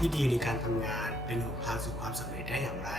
ที่ดีในการทำงานเป็นหนทางสู่ความสำเร็จได้อย่างไร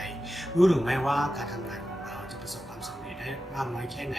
รู้หรือไม่ว่าการทำงานของเราจะประสบความสำเร็จได้มากน้อยแค่ไหน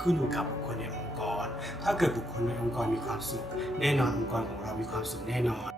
ขึ้นอยู่กับบุคคลในองค์กร ถ้าเกิดบุคคลในองค์กรมีความสุข แน่นอนองค์กรของเรามีความสุขแน่นอน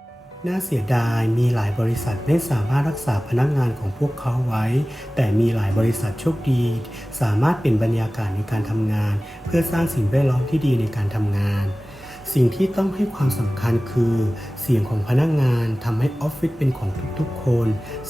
น่าเสียดายมีหลายบริษัทไม่สามารถรักษาพนักงานของพวกเขาไว้ แต่มีหลายบริษัทโชคดี สามารถเปลี่ยนบรรยากาศในการทำงาน เพื่อสร้างสิ่งแวดล้อมที่ดีในการทำงาน สิ่งที่ต้องให้ความสำคัญคือ เสียงของพนักงานทำให้ออฟฟิศเป็นของทุกๆคน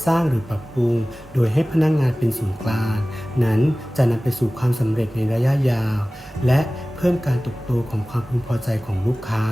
สร้างหรือปรับปรุง โดยให้พนักงานเป็นศูนย์กลาง นั้นจะนำไปสู่ความสำเร็จในระยะยาว และเพิ่มการติบโตของความพึงพอใจของลูกค้า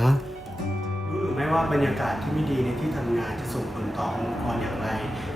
รู้หรือไม่ว่าบรรยากาศที่ไม่ดีในที่ทำงานจะส่งผลต่อองค์กรอย่างไร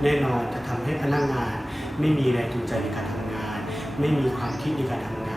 แน่นอนจะทำให้พนักงาน ไม่มีแรงจูงใจในการทำงาน ไม่มีความคิดในการทำงาน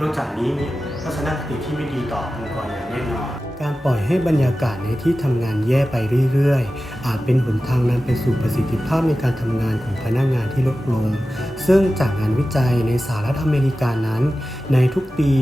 นอกจากนี้มีทัศนคติที่ไม่ดีต่อองค์กรอย่างแน่นอน การปล่อยให้บรรยากาศในที่ทำงานแย่ไปเรื่อยๆ อาจเป็นหนทางนำไปสู่ประสิทธิภาพในการทำงานของพนักงานที่ลดลง ซึ่งจากงานวิจัยในสหรัฐอเมริกานั้น ในทุกปี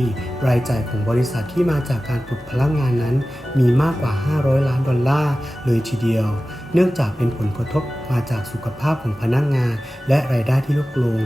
รายจ่ายของบริษัทที่มาจากการปลดพลังงานนั้น มีมากกว่า 500 ล้านดอลลาร์เลยทีเดียว เนื่องจากเป็นผลกระทบมาจากสุขภาพของพนักงาน และรายได้ที่ลดลง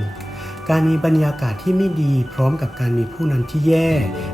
การมีบรรยากาศที่ไม่ดีพร้อมกับการมีผู้นำที่แย่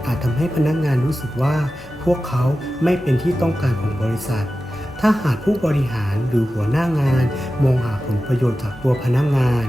อาจทำให้พนักงานรู้สึกว่าพวกเขาไม่เป็นที่ต้องการของบริษัท ถ้าหากผู้บริหารหรือหัวหน้างาน มองหาผลประโยชน์จากตัวพนักงาน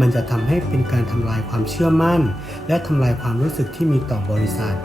มันจะทำให้เป็นการทำลายความเชื่อมั่น และทำลายความรู้สึกที่มีต่อบริษัท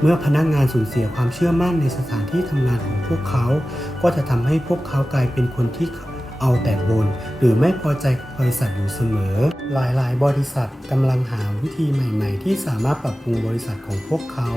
เมื่อพนักงานสูญเสียความเชื่อมั่นในสถานที่ทำงานของพวกเขา ก็จะทำให้พวกเขากลายเป็นคนที่ เอาแต่บน หรือไม่พอใจบริษัทอยู่เสมอ หลายๆ บริษัทกำลังหาวิธีใหม่ ๆ ที่สามารถปรับปรุงบริษัทของพวกเขา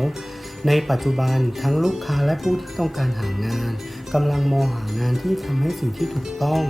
ในปัจจุบันทั้งลูกค้าและผู้ที่ต้องการหางานกำลังมองหางานที่ทำให้สิ่งที่ถูกต้อง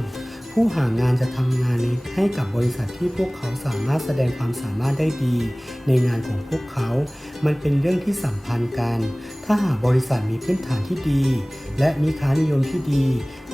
ผู้หางานจะทำงานนี้ให้กับบริษัทที่พวกเขาสามารถแสดงความสามารถได้ดี ในงานของพวกเขา มันเป็นเรื่องที่สัมพันธ์กัน ถ้าหากบริษัทมีพื้นฐานที่ดี และมีค่านิยมที่ดี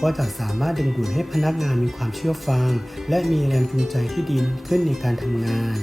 ก็จะสามารถดึงดูดให้พนักงานมีความเชื่อฟัง และมีแรงจูงใจที่ดีขึ้นในการทำงาน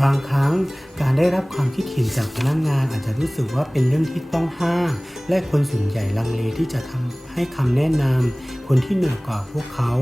บางครั้งการได้รับความคิดเห็นจากพนักงานอาจจะรู้สึกว่าเป็นเรื่องที่ต้องห้าม และคนส่วนใหญ่ลังเลที่จะทำให้คำแนะนำคนที่เหนือกว่าพวกเขา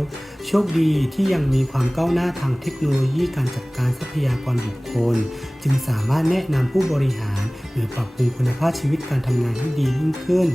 โชคดีที่ยังมีความก้าวหน้าทางเทคโนโลยีการจัดการทรัพยากรบุคคล จึงสามารถแนะนำผู้บริหาร หรือปรับปรุงคุณภาพชีวิตการทำงานให้ดียิ่งขึ้น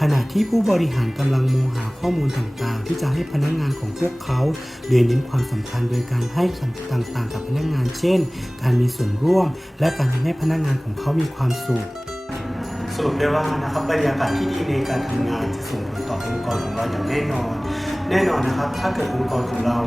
ขณะที่ผู้บริหารกำลังมองหาข้อมูลต่างๆ ที่จะให้พนักงานของพวกเขา โดยเน้นความสำคัญโดยการให้ต่างๆ กับพนักงาน เช่น การมีส่วนร่วม และการทำให้พนักงานของเขามีความสุข สรุปได้ว่านะครับบรรยากาศที่ดีในการทำงานจะส่งผลต่อองค์กรของเราอย่างแน่นอน แน่นอนนะครับ ถ้าเกิดองค์กรของเรา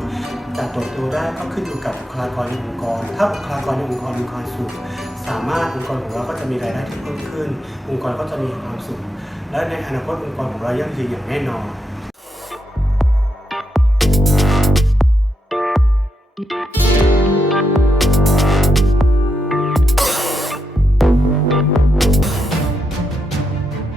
จะเติบโตได้ก็ขึ้นอยู่กับบุคลากรในองค์กร ถ้าบุคลากรในองค์กรมีความสุขสามารถองค์กรของเราก็จะมีรายได้ที่เพิ่มขึ้น องค์กรก็จะมีความสุข และในอนาคตองค์กรของเรายั่งยืนอย่างแน่นอน